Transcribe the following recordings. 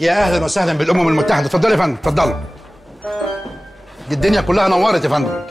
يا أهلا وسهلا بالأمم المتحدة. اتفضلي يا فندم اتفضلوا دي الدنيا كلها نورت يا فندم.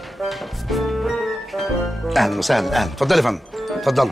أهلا وسهلا أهلا اتفضلي يا فندم اتفضلوا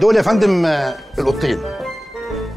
دول يا فندم آه، الاوضتين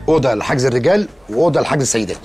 أوضة لحجز الرجال وأوضة لحجز السيدات.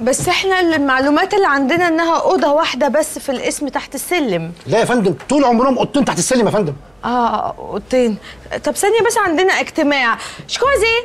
بس إحنا المعلومات اللي عندنا انها اوضه واحدة بس في الاسم تحت السلم. لا يا فندم طول عمرهم اوضتين تحت السلم يا فندم. آه اوضتين. طب ثانية بس عندنا اجتماع. شكوزي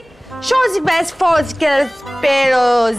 شوزي بس فوز كده بيروز.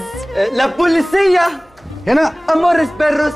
لا بوليسية. هنا. أمورس بيروس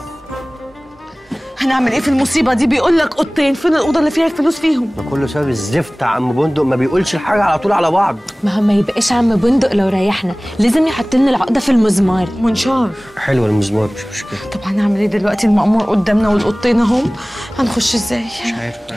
هنعمل إيه في المصيبة دي؟ بيقول لك اوضتين فين الأوضة اللي فيها الفلوس فيهم؟ ما كله سبب الزفت يا عم بندق. ما بيقولش الحاجة على طول على بعض. ما هو ما يبقاش عم بندق لو ريحنا. لازم يحط لنا العقدة في المزمار. منشار. حلوة المزمار مش مشكلة. طب هنعمل إيه دلوقتي؟ المأمور قدامنا والاوضتين اهم هنخش إزاي؟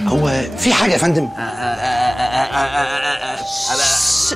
هو في حاجة يا فندم؟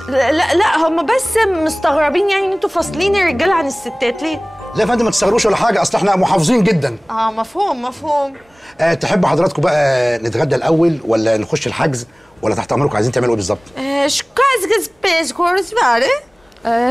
لا لا هم بس مستغربين يعني إن أنتوا فاصلين الرجاله عن الستات. ليه؟ لا يا فندم ما تستغروش ولا حاجة. أصل إحنا محافظين جدا. آه مفهوم مفهوم. أه تحبوا حضراتكم بقى نتغدى الأول ولا نخش الحجز ولا تحت أمركم عايزين تعملوا إيه بالظبط؟ شكاز سبيس كورس بقى.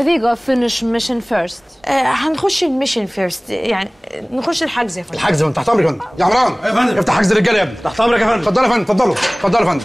فيجو فينش ميشن فيرست هنخش الميشن فيرست يعني نخش الحجز يا فندم. الحجز من تحت أمرك يا فندم. يا عمران يا فندم. افتح حجز الرجاله يا ابني. تحت أمرك يا فندم. اتفضلوا يا فندم اتفضلوا اتفضلوا يا فندم.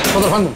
اتفضل يا فندم.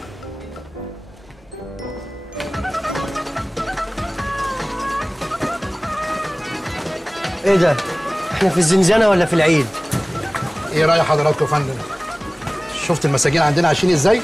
إيه ده؟ إحنا في الزنزانة ولا في العيد؟ إيه رأي حضراتكم يا فندم؟ شفت المساجين عندنا عايشين إزاي؟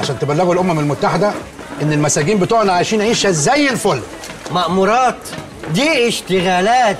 عشان تبلغوا الأمم المتحدة إن المساجين بتوعنا عايشين عيشة زي الفل. مأمورات دي اشتغالات.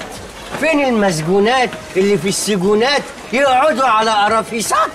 فين المسجونات اللي في السجونات يقعدوا على قرافيسات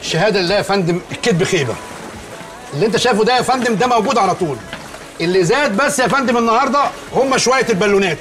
الشهاده لله يا فندم الكذب خيبة. اللي أنت شايفه ده يا فندم ده موجود على طول. اللي زاد بس يا فندم النهارده هم شوية البالونات.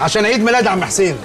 عشان عيد ميلاد عم حسين.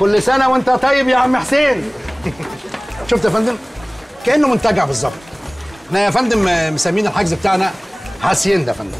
كل سنة وانت طيب يا عم حسين. شفت يا فندم؟ كأنه منتجع بالظبط. إحنا يا فندم مسمين الحجز بتاعنا هاسيندا يا فندم.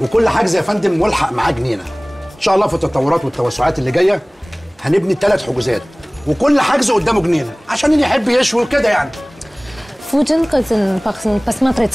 وكل حجز يا فندم ملحق معاه جنينة. إن شاء الله في التطورات والتوسعات اللي جاية هنبني ثلاث حجوزات. وكل حجز قدامه جنينة عشان اللي يحب يشوي وكده يعني. باخسن بس ما تريد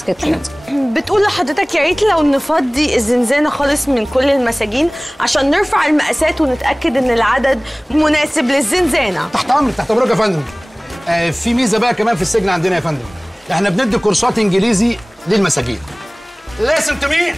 بتقول لحضرتك يا ريت لو نفضي الزنزانة خالص من كل المساجين عشان نرفع المقاسات ونتأكد إن العدد مناسب للزنزانة. تحت أمرك تحت أمرك يا فندم. آه في ميزة بقى كمان في السجن عندنا يا فندم. إحنا بندي كورسات إنجليزي للمساجين. Listen to me.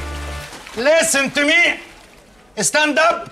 Listen to me. Stand up.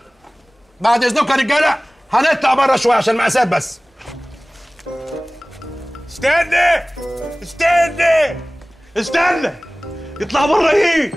بعد إذنكم يا رجالة هنطلع بره شوية عشان المقاسات بس. استنى! استنى! استنى! يطلع بره إيه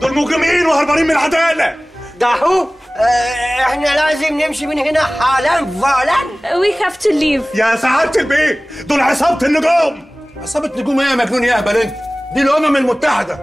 دول مجرمين وهربانين من العداله دحو آه إحنا لازم نمشي من هنا حالا فعلا. We have to leave يا سعادة البيه! دول عصابة النجوم! عصابة نجوم إيه يا مجنون يا اهبل انت دي الأمم المتحدة.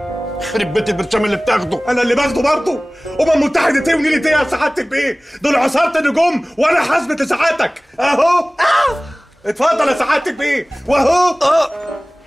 خرب بيت البرشام اللي بتاخده. أنا اللي باخده برضه! أمم متحدة إيه ونيلة إيه يا سعادة البيه! دول عصابة النجوم وأنا حاسبة لسعادتك أهو! آه اتفضل يا سعاده البيه واهو آه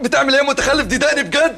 بتعمل إيه يا متخلف؟ دي دقني بجد.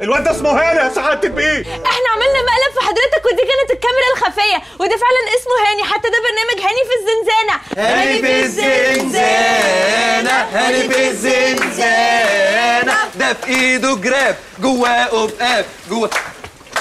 الواد ده اسمه هاني يا سعاده البيه إحنا عملنا مقلب في حضرتك ودي كانت الكاميرا الخفية وده فعلا اسمه هاني حتى ده برنامج هاني في الزنزانة. هاني في الزنزانة هاني في الزنزانة. ده في إيده جراب جواه قبقاب جواه.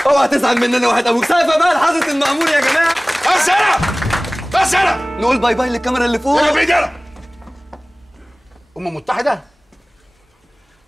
اوعى تزعل مننا واحد أبوك. سقفه بقى لحضرة المأمور يا جماعة. بس أنا بس أنا نقول bye bye للكاميرا اللي فوق. أنا بايدي يلا. امم متحدة؟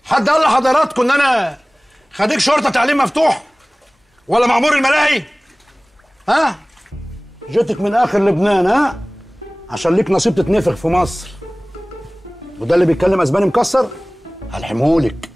حد قال لحضراتكم إن أنا خريج شرطة تعليم مفتوح ولا مأمور الملاهي؟ ها؟ جيتك من آخر لبنان ها؟ عشان ليك نصيب تتنفخ في مصر. وده اللي بيتكلم أسباني مكسر؟ هلحمهولك.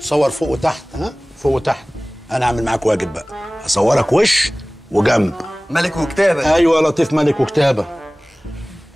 صور فوق وتحت ها؟ فوق وتحت. أنا اعمل معاك واجب بقى. هصورك وش وجنب. ملك وكتابة. أيوه لطيف ملك وكتابة.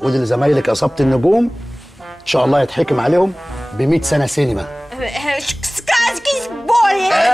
ودي لزمايلك إصابة النجوم إن شاء الله يتحكم عليهم ب 100 سنة سينما.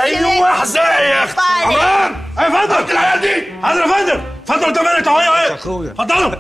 أيوه حزاي يا أختي عمران يا فندم العيال دي. حاضر يا فندم اتفضل قدام أنا تعالى إيه أخويا. اتفضلوا.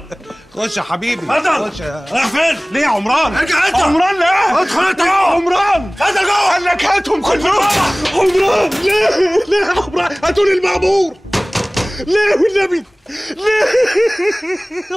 خش يا حبيبي. اتفضل خش يا- رايح فين؟ ليه يا عمران؟ ارجع انت. عمران ليه؟ ادخل انت. يا جوه عمران؟ ادخل جوه. قال لك هاتهم كلهم عمران ليه؟ ليه يا عمران؟ هاتوا لي المعمور. ليه والنبي؟ ليه؟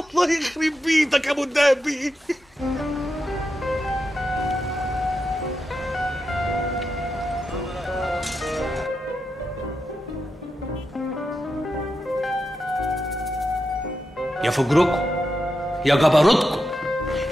الله يخرب بيتك يا أبو الدهبي فجركم يا جبروتكم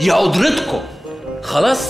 يا قدرتكم. خلاص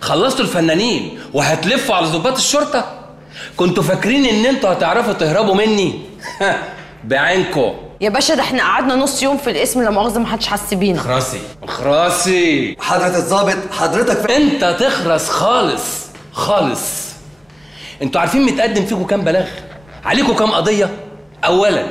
خلصتوا الفنانين وهتلفوا على ضباط الشرطة. كنتوا فاكرين إن أنتوا هتعرفوا تهربوا مني؟ بعينكم. يا باشا ده إحنا قعدنا نص يوم في الاسم لا مؤاخذة ما حدش حس بينا. خراسي خراسي حضرة الضابط حضرتك في... أنت تخرس خالص خالص. أنتوا عارفين متقدم فيكم كام بلاغ؟ عليكم كام قضية؟ اولا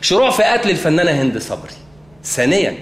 شروع في قتل الفنانه هند صبري. ثانيا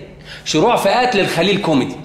شروع في قتل الخليل كوميدي.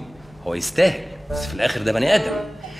هو يستاهل بس في الآخر ده بني آدم.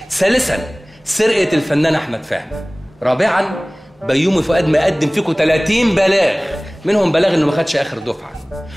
ثالثا سرقة الفنان أحمد فهمي. رابعا بيومي فؤاد مقدم فيكم 30 بلاغ. منهم بلاغ إنه ما خدش آخر دفعة.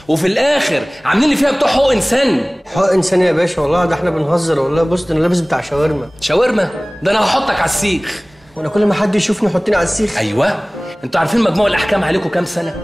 وفي الآخر عاملين لي فيها بتوع حقوق إنسان. حق إنسان يا باشا والله ده إحنا بنهزر والله بص ده أنا لابس بتاع شاورما. شاورما؟ ده أنا هحطك على السيخ. وأنا كل ما حد يشوفني يحطني على السيخ. أيوه. أنتوا عارفين مجموع الأحكام عليكم كام سنة؟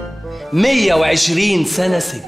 120 سنة سجن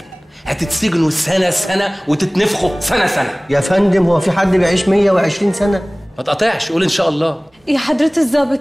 هتتسجنوا سنة سنة وتتنفخوا سنة سنة. يا فندم هو في حد بيعيش 120 سنة؟ ما تقطعش قول إن شاء الله. يا حضرة الضابط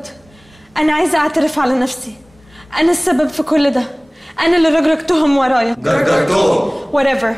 أنا عايزة أعترف على نفسي. أنا السبب في كل ده. أنا اللي رجرجتهم ورايا. جرجرتهم whatever.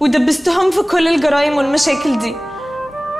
ودبستهم في كل الجرايم والمشاكل دي.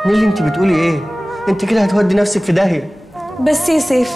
نيلي انت بتقولي إيه؟ انت كده هتودي نفسك في داهية. بس يا سيف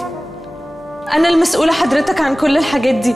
أنا المسؤولة حضرتك عن كل الحاجات دي.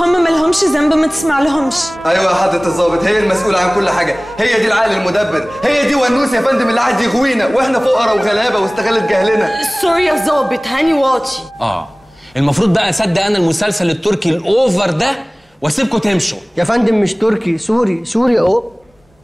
هم ملهمش ذنب ما تسمع لهمش. أيوه يا حضرة الضابط هي المسؤولة عن كل حاجة. هي دي العقل المدبر. هي دي ونوس يا فندم اللي قاعد يغوينا وإحنا فقراء وغلابة واستغلت جهلنا. sorry يا ظابط هاني واطي. آه. المفروض بقى أصدق أنا المسلسل التركي ال over ده واسيبكم تمشوا. يا فندم مش تركي سوري سوري أهو.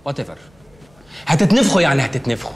Whatever هتتنفخوا يعني هتتنفخوا.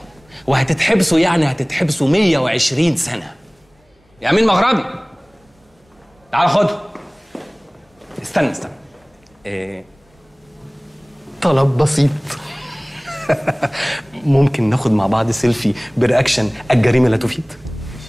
وهتتحبسوا يعني هتتحبسوا 120 سنة. يا أمين مغربي. تعال خده استنى استنى. إيه. طلب بسيط. ممكن ناخد مع بعض selfie ب reaction الجريمة لا تفيد؟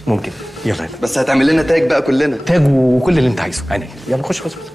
ممكن. يلا يلا. بس هتعمل لنا tag بقى كلنا. tag وكل اللي انت عايزه. عينيا. يلا خش خش خش.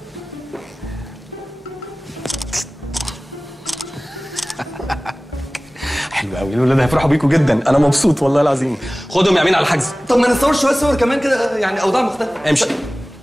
حلو قوي. الولاد هيفرحوا بيكوا جدا. أنا مبسوط والله العظيم. خدهم يا أمين على الحجز. طب ما نصور شوية صور كمان كده يعني أوضاع مختلفة. امشي.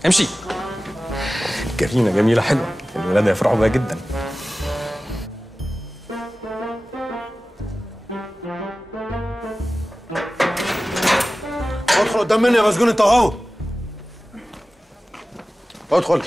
امشي. جريمه جميلة حلوة. الولاد هيفرحوا بيها جدا. ادخل قدام مني يا مسجون انت اهو. ادخل.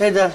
إيه ده؟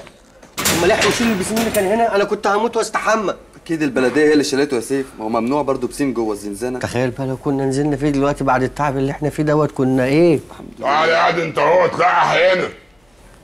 امال إحنا نشيل البسين اللي كان هنا؟ أنا كنت هموت واستحمى. أكيد البلدية هي اللي شالته يا سيف. ما هو ممنوع برضه بسين جوه الزنزانة. تخيل بقى لو كنا نزلنا فيه دلوقتي بعد التعب اللي إحنا فيه دوت كنا إيه؟ تعالى قاعد انت اهو تلقح هنا.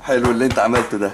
حلو اللي انت عملته ده.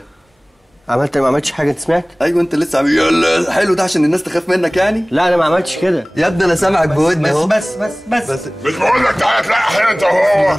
عملت ما عملتش حاجة؟ أنت سمعت؟ أيوه أنت لسه عم يلا حلو ده عشان الناس تخاف منك يعني؟ لا أنا ما عملتش كده. يا ابني أنا سامعك بودني أهو. بس بس بس بس. مش بقول لك تعالى هنا انت أهو.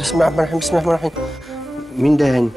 بسم الله الرحمن الرحيم. بسم الله الرحمن الرحيم مين ده هاني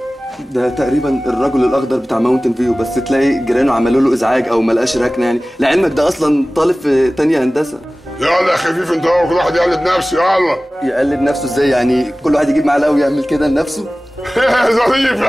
ده تقريبا الرجل الأخضر بتاع Mountain View بس تلاقي جيرانه عملوا له إزعاج أو ما لقاش ركنة يعني. لعلمك ده أصلا طالب في تانية هندسة. يلا يا خفيف انت أهو كل واحد يقلد نفسه يلا. يقلد نفسه إزاي يعني؟ كل واحد يجيب معلقة ويعمل كده لنفسه؟ ظريف.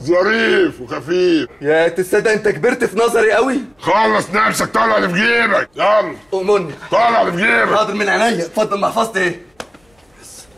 ظريف وخفيف. يا تصدق انت كبرت في نظري قوي. خلص نفسك طلع اللي في جيبك. يلا. امني طلع اللي في جيبك. حاضر من عينيا. اتفضل محفظتي إيه؟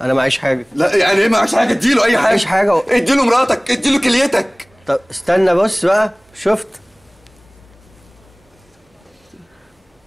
أنا معيش حاجة. لا يعني إيه معكش حاجة؟ اديله أي حاجة. معيش حاجة اديله مراتك اديله كليتك. طب استنى بص بقى. شفت؟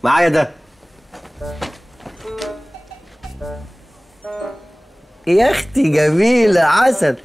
معايا ده. يا أختي جميلة عسل.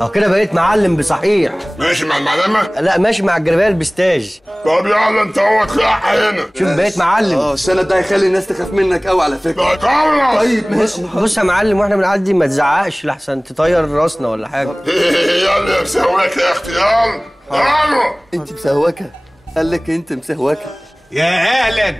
أهو كده بقيت معلم بصحيح. ماشي مع المعلمة؟ لا ماشي مع الجربية البستاج. طب يلا انت اهو تلقح هنا. شوف بقيت معلم. آه الشنب ده هيخلي الناس تخاف منك قوي على فكرة. خلص طيب ماشي. بص يا معلم وإحنا بنعدي ما تزعقش لحسن. تطير راسنا ولا حاجة. يلا يا مسويك يا أختي يلا. يلا. انت مسهوكة. قال لك انت مسهوكة. يا أهلا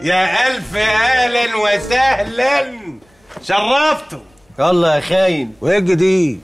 يا ألف أهلا وسهلا. شرفتوا يلا يا خاين. وايه الجديد؟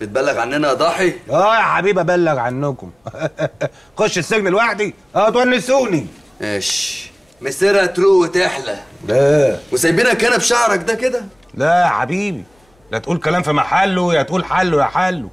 بتبلغ عننا يا ضاحي؟ آه يا حبيبي ابلغ عنكم. خش السجن لوحدي. آه تونسوني. ماشي مسيرها تروق وتحلى. لا. وسايبينك هنا بشعرك ده كده؟ لا يا حبيبي. لا تقول كلام في محله يا تقول حله يا حله.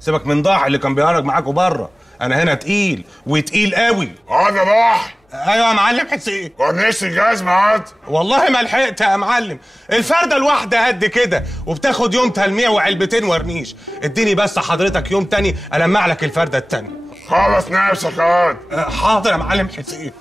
سيبك من ضاحي اللي كان بيهرج معاكوا بره أنا هنا تقيل وتقيل قوي. هذا ضاح أيوه يا معلم حسين ورنيش الجزمة عاد والله ما لحقت يا معلم. الفردة الواحدة قد كده وبتاخد يوم تلميع وعلبتين ورنيش. اديني بس حضرتك يوم تاني ألمع لك الفردة التانية. خلص نفسك عاد حاضر يا معلم حسين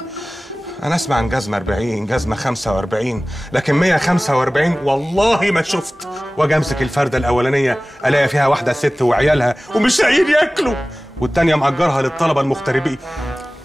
أنا أسمع عن جزمة 40 جزمة 45 لكن 145 والله ما شفت. واجي أمسك الفردة الأولانية ألاقي فيها واحدة ست وعيالها ومش لاقيين ياكلوا. والتانية مأجرها للطلبة المغتربين.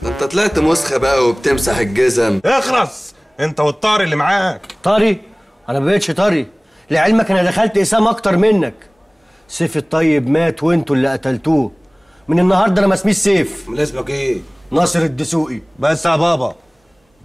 ده انت طلعت مسخة بقى وبتمسح الجزم. اخرس انت والطار اللي معاك. طري أنا ما بقتش طري لعلمك أنا دخلت اسام أكتر منك. سيف الطيب مات وانتوا اللي قتلتوه. من النهارده أنا ما اسميش سيف. من اسمك إيه؟ ناصر الدسوقي. بس يا بابا.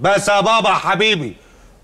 بس يا بابا يا حبيبي.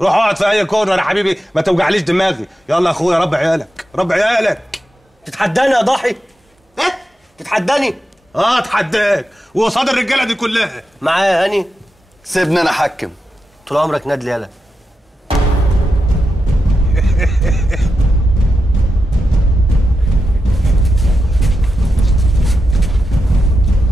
روح اقعد في اي كورنر يا حبيبي. ما توجعليش دماغي. يلا يا اخويا رب عيالك. رب عيالك. تتحداني يا ضحي إيه تتحداني؟ آه أتحداك. وقصاد الرجالة دي كلها. معايا يا هاني؟ سيبني أنا أحكم. طول عمرك نادلي يالا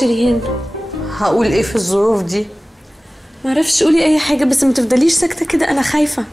شيرين هقول إيه في الظروف دي؟ معرفش قولي أي حاجة بس ما تفضليش ساكتة كده أنا خايفة.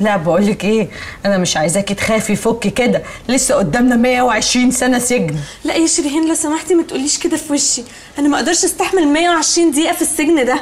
لا بقولك إيه أنا مش عايزاكي تخافي فكي كده. لسه قدامنا 120 سنة سجن. لا يا شيرين لو سمحتي ما تقوليش كده في وشي. أنا ما أقدرش أستحمل 120 دقيقة في السجن ده.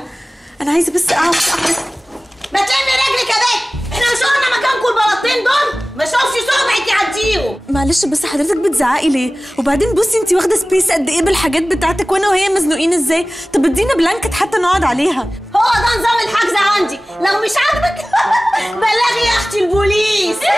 أنا عايزة بس أقعد أقعد. ما تلمي رجلك يا بنت! قلنا مكانكم البلاطين دول؟ ما شوفش صبعك يعديهم. معلش بس حضرتك بتزعقي ليه وبعدين بصي انت واخدة space قد إيه بالحاجات بتاعتك وأنا وهي مزنوقين إزاي؟ طب ادينا blanket حتى نقعد عليها. هو ده نظام الحجز عندي. لو مش عاجبك بلغي يا أختي البوليس.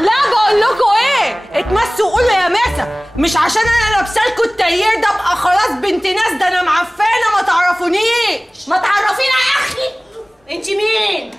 لا بقول لكم إيه؟ اتمسوا قولوا يا مسا. مش عشان أنا لابسه لكم التايير ده ابقى خلاص بنت ناس ده أنا معفانه ما تعرفونيش. ما تعرفينا يا أخي انت مين؟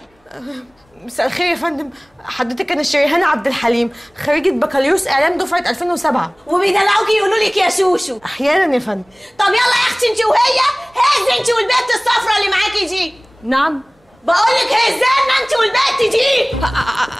مساء الخير يا فندم. حضرتك أنا شريهان عبد الحليم خريجة بكالوريوس إعلام دفعة 2007 وبيدلعوكي يقولوا لك يا شوشو أحيانا يا فندم. طب يلا يا أختي انت وهي هز انت والبنت الصفرا اللي معاكي دي. نعم. بقول لك هزانا انت والبنت دي.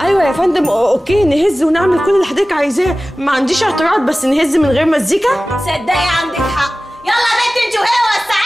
أيوه يا فندم. أوكي نهز ونعمل كل اللي حضرتك عايزاه. ما عنديش اعتراض بس نهز من غير مزيكا. صدقي عندك حق. يلا بنت انت وهي وسعي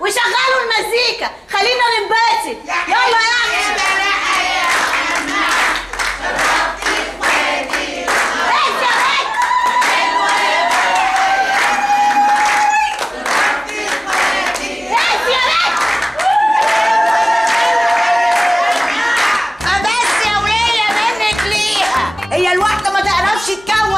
وشغلوا المزيكا. خلينا ننبسط. يلا يا أختي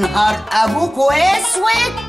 نهار أبوكوا أسود